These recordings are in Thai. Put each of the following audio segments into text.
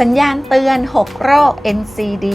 สัญญาณเตือน 6 โรค NCD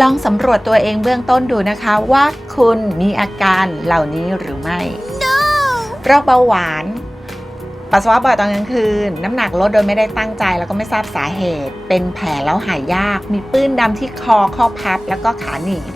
ลองสำรวจตัวเองเบื้องต้นดูนะคะว่าคุณมีอาการเหล่านี้หรือไม่โรคเบาหวาน ปัสสาวะบ่อยตอนกลางคืน น้ำหนักลดโดยไม่ได้ตั้งใจ แล้วก็ไม่ทราบสาเหตุ เป็นแผลแล้วหายยาก มีปื้นดำที่คอข้อพับแล้วก็ขาหนีบ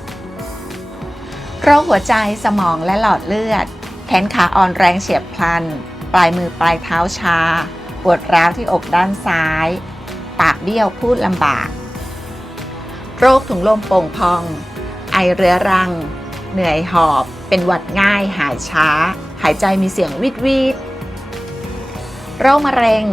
โรคหัวใจสมองและหลอดเลือด แขนขาอ่อนแรงเฉียบพลัน ปลายมือปลายเท้าชา ปวดร้าวที่อกด้านซ้าย ปากเบี้ยวพูดลำบาก โรคถุงลมโป่งพอง ไอเรื้อรัง เหนื่อยหอบ เป็นหวัดง่าย หายช้า หายใจมีเสียงวิดวิดโรคมะเร็ง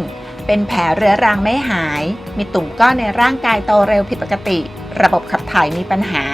เป็นแผลเรื้อรังไม่หาย มีตุ่มก้อนในร่างกายโตเร็วผิดปกติ ระบบขับถ่ายมีปัญหา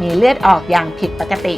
มีเลือดออกอย่างผิดปกติ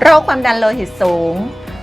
โรคความดันโลหิตสูง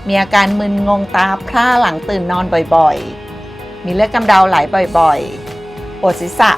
มีอาการมึนงงตาพร่าหลังตื่นนอนบ่อยๆ มีเลือดกำเดาไหลบ่อยๆ ปวดศีรษะ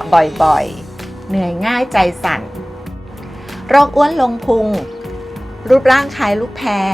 บ่อยๆ เหนื่อยง่ายใจสั่น โรคอ้วนลงพุง รูปร่างคล้ายลูกแพร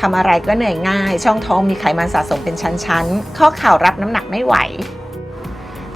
ทำอะไรก็เหนื่อยง่าย ช่องท้องมีไขมันสะสมเป็นชั้นๆ ข้อเข่ารับน้ำหนักไม่ไหว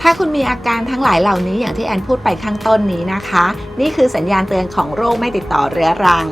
ถ้าคุณมีอาการทั้งหลายเหล่านี้อย่างที่แอนพูดไปข้างต้นนี้นะคะ นี่คือสัญญาณเตือนของโรคไม่ติดต่อเรื้อรัง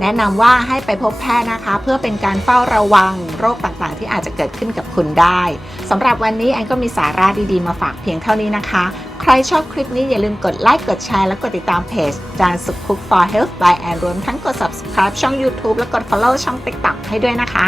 แนะนำว่าให้ไปพบแพทย์นะคะ เพื่อเป็นการเฝ้าระวังโรคต่างๆ ที่อาจจะเกิดขึ้นกับคุณได้สำหรับวันนี้แอนก็มีสาระดีๆมาฝากเพียงเท่านี้นะคะ ใครชอบคลิปนี้อย่าลืมกดไลค์กดแชร์และกดติดตามเพจจานสุขคุก for health by แอนรวมทั้งกด subscribe ช่อง YouTube และกด follow ช่อง TikTok ให้ด้วยนะคะ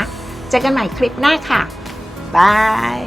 เจอกันใหม่คลิปหน้าค่ะบาย